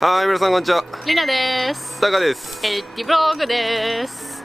はい皆さんこんにちは。りなです。タカです。エッティブログです。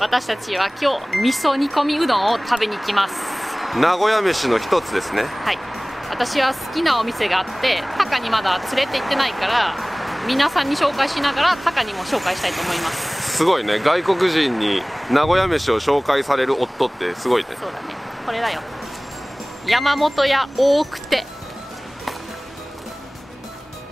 私たちは今日味噌煮込みうどんを食べに来ます。名古屋飯の一つですね。はい。私は好きなお店があってタカにまだ連れて行ってないから皆さんに紹介しながらタカにも紹介したいと思います。すごいね。外国人に名古屋飯を紹介される夫ってすごいね。そうだね。これだよ。山本屋大久手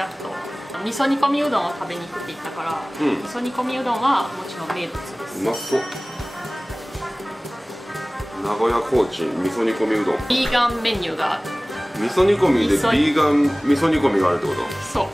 ありがとう味噌煮込みうどんを食べに行くって言ったから、うん。味噌煮込みうどんはもちろん名物です。うまそう。名古屋コー味噌煮込みうどん。ビーガンメニューがある。味噌煮込みでビーガン味噌煮込みがあるってこそう。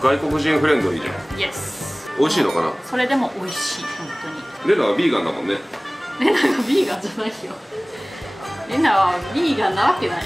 と外国人フレンドリーじゃん。イエス美味しいのかな？それでも美味しい本当に。レナはビーガンだもんね。レナがビーガンじゃないよ。レナはビーガンなわけない。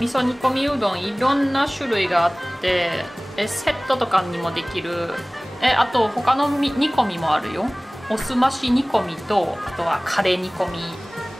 味噌煮込みうどんいろんな種類があってえセットとかにもできる。えあと他のみ煮込みもあるよ。おすまし煮込みとあとはカレー煮込み。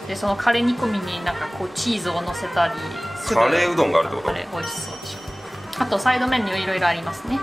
でそのカレー煮込みになんかこうチーズをのせたりする。カレーうどんがあるってこと？美味しそうでしょ。あとサイドメニューいろいろありますね。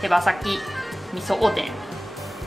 手羽先味噌おでん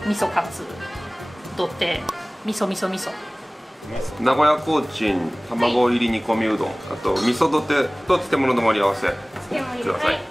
味噌カツ土手味噌味噌味噌名古屋コーチン卵入り煮込みうどんあと味噌土手と漬物の盛り合わせ。漬物ください。はい。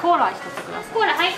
コーラ一つください。コーラはい。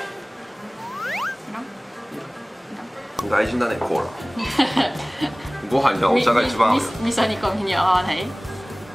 大事だねコーラ。ご飯にはお茶が一番合う味噌煮込みには合わない？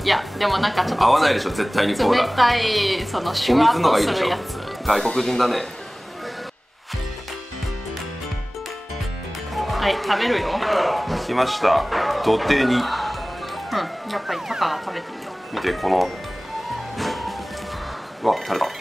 いやでもなんかちょっと合わないでしょ絶対にコー冷ラたいそのシュおワッとするやつ。外国人だねはい食べるよ。来ました。土手にうんやっぱりタカが食べてみよ。見てこの。うわ垂れた。うん。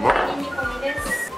卵入り煮込みです。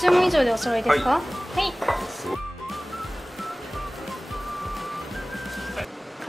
注文以上でお揃いですか？はい、すご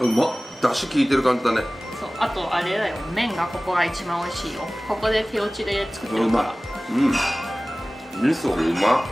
い。うまっ。だし効いてる感じだね。うそうあとあれだよ。麺がここが一番美味しいよ。ここで手打ちで作ってうるから。まうん。味噌うま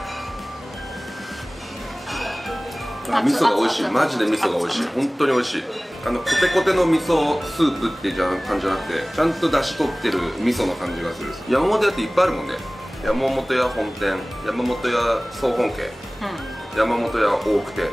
あ味噌が美味しい。マジで味噌が美味しい。本当に美味しい。あのコテコテの味噌スープってじゃ感じじゃなくてちゃんと出し取ってる味噌の感じがする。山本屋っていっぱいあるもんね。山本屋本店山本屋総本家う山本屋大久手んイ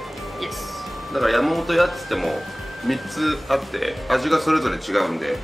エスだから山本屋っつっても3つあって味がそれぞれ違うんでう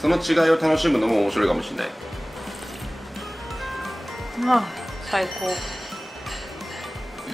その違いを楽しむのも面白いかもしれない。あ最高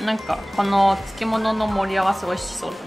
なんかこの漬物の盛り合わせ美味しそうだね。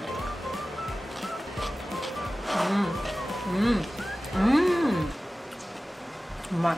うん。うん。うん。うまい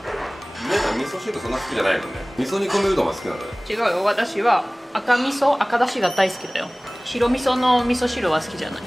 味噌汁そん。な好きじゃないもん。ね味噌煮込みうどん。は好きなん。だね違うよ私は赤味噌赤だしが大好きだよ白味噌の味噌汁は好きじゃない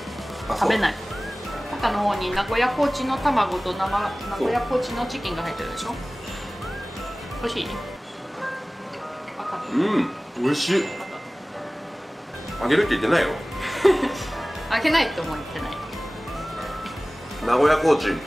食べない中の方に名古屋コーチの卵と生名古屋コーチのチキンが入ってるでしょ欲しいうん。美味しいあげるって言ってないよ。あげないと思ってない。名古屋コーチン。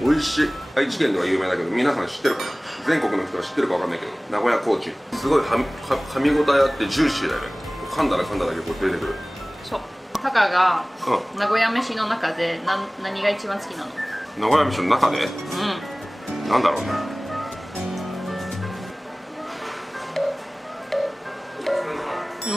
美味しい。愛知県では有名だけど皆さん知ってるかな？全国の人は知ってるかわかんないけど名古屋コーチン。すごいはみは噛み応えあってジューシーだよね。噛んだら噛んだだけこう出てくる。そう。タカがう名古屋飯の中で何何が一番好きなの？ん名古屋飯の中で？うなんだろうね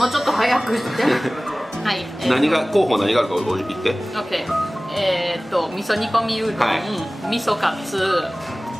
もうちょっと早くして。はい、えー。何が候補何があるか言って。OK えー、っと味噌煮込みうどん、はい。味噌カツ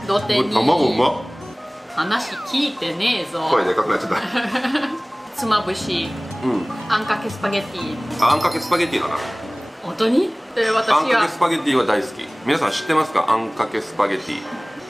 土手に卵うまっ。話聞いてねえぞ。声でかくなっちゃった。つまぶしうん。あんかけスパゲッティ。あんかけスパゲッティだな。本当に？で私あんかはけスパゲッティは大好き。皆さん知ってますか？あんかけスパゲッティ。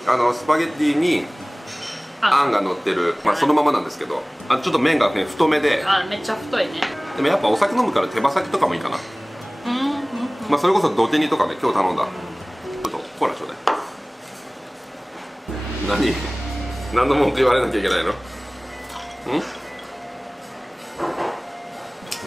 あのスパゲッティにあんが乗ってる、まあ、そのままなんですけどあちょっと麺がね太めで。あめっちゃ太いね。でもやっぱお酒飲むから手羽先とかもいいかな、うんうんまあ、それこそ土手煮とかね今日頼んだ。ちょっとコーラちょうだい。何？何の文句言われなきゃいけないの？ん？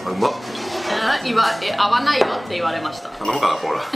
あうまっ。あ言わえ合わないよって言われました。頼むかなコーラ。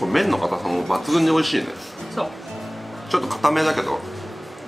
これ麺の硬さも抜群に美味しいね。そう。ちょっと硬めだけど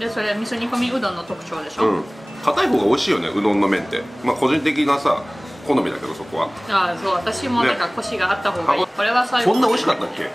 でそれ味噌煮込みうどんの特徴でしょ、うん。硬い方が美味しいよねうどんの麺って。まあ個人的なさ好みだけどそこは。ああそう私もなんか腰があった方がいい、ねこれは最後。そんな美味しかったっけ？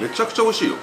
めちゃくちゃ美味しいよ。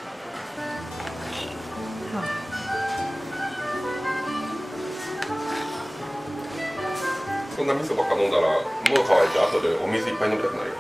そんな味噌ばっか飲んだらもう乾いて後でお水いっぱい飲みたくなるよ。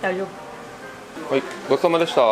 大丈夫。はいごちそうさまでした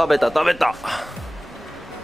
食べた食べた。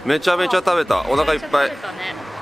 めちゃめちゃ食べた。お腹いっぱい。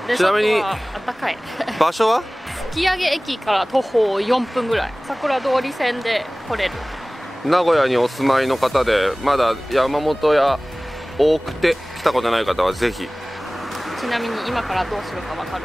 ちちなみにあったかい。場所は？吹上駅から徒歩4分ぐらい。桜通り線で来れる。名古屋にお住まいの方でまだ山本や多くて来たことない方はぜひ。ちなみに今からどうするかわかる？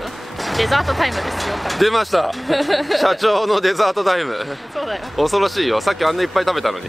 デザートタイムですよ。出ました。社長のデザートタイム。そうだよ。恐ろしいよ。さっきあんないっぱい食べたのに。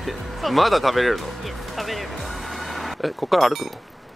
まだ食べれるの？食べれる。よえここから歩くの？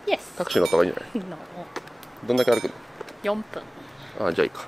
イエスタクシー乗った方がいいんじゃない？のどんだけ歩く4分。のあじゃあいいか。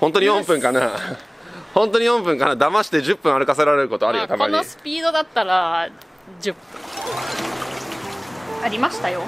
本当に4分かな？本当に4分かな？騙して10分歩かせられることあるよまあたまに。このスピードだったら10分。ありましたよ。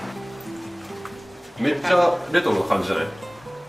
めっちゃレトロな感じじゃない？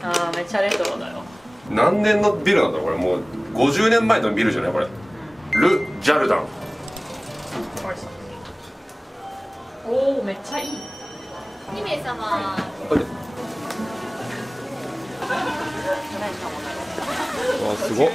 あーめっちゃレトロだよ。何年のビルなんだろうこれ。もう50年前のビルじゃないこれ。ル・ジャルダンおおめっちゃいい。2名様あす。ごっ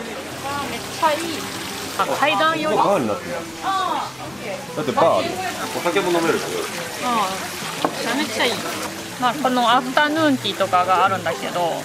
めっちゃいい。あ階段より。バーになってるだってバーある。お酒も飲めるしああめちゃめちゃいい、まあ、このアフタヌーンティーとかがあるんだけど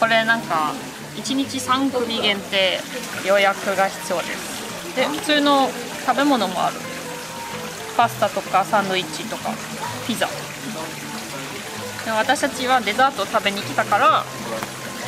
これなんか1日3組限定予約が必要です。で普通の食べ物もあるパスタとかサンドイッチとかピザ。で私たちはデザートを食べに来たから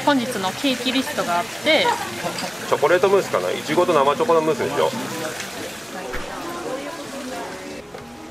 本日のケーキリストがあってチョコレートムースかな？いちごと生チョコのムースにしよ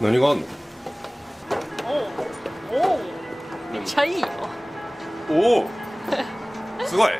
う何があんの？おおおめっちゃいいよ。おおすごい。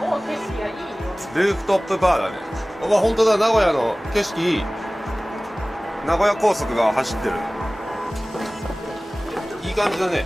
お景色がいいよ。ルーフトップバーだね。うわ本当だ。名古屋の景色いい名古屋高速が走ってる。いい感じだね。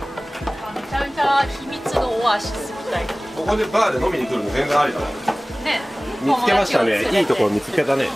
めちゃめちゃ秘密のオアシスみたい。ここでバーで飲みに来るの全然ありだねね。見つけましたね。いいところ見つけたね。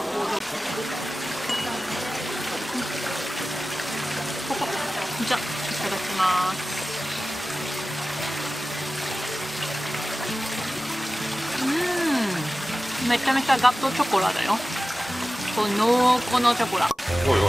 じゃあいただきます。うん。めちゃめちゃガットチョコラだよ。こう濃厚のチョコラ。おいおい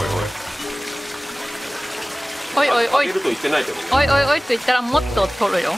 おいおいおい。おいおいおいおいと言ったらもっと取るよ。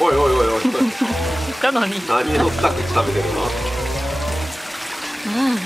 おいおいおいおい。うん言ったのに。何の二口食べてるの？うんうんうん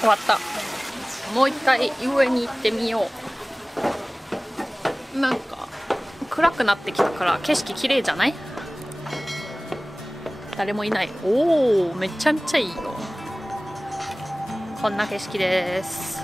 終わったもう一回上に行ってみようなんか暗くなってきたから景色綺麗じゃない？誰もいない。おおめちゃめちゃいいよ。こんな景色です。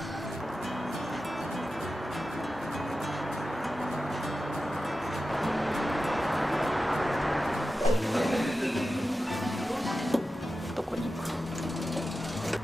どこに？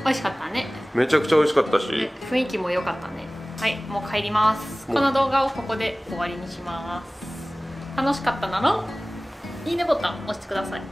美味しかったね。めちゃくちゃ美味しかったし。ね雰囲気も良かったね。はいもう帰りますこの動画をここで終わりにします。楽しかったならいいねボタン押してください。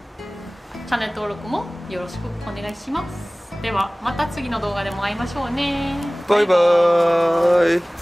チャンネル登録もよろしくお願いします。ではまた次の動画でも会いましょうね。バイバーイ。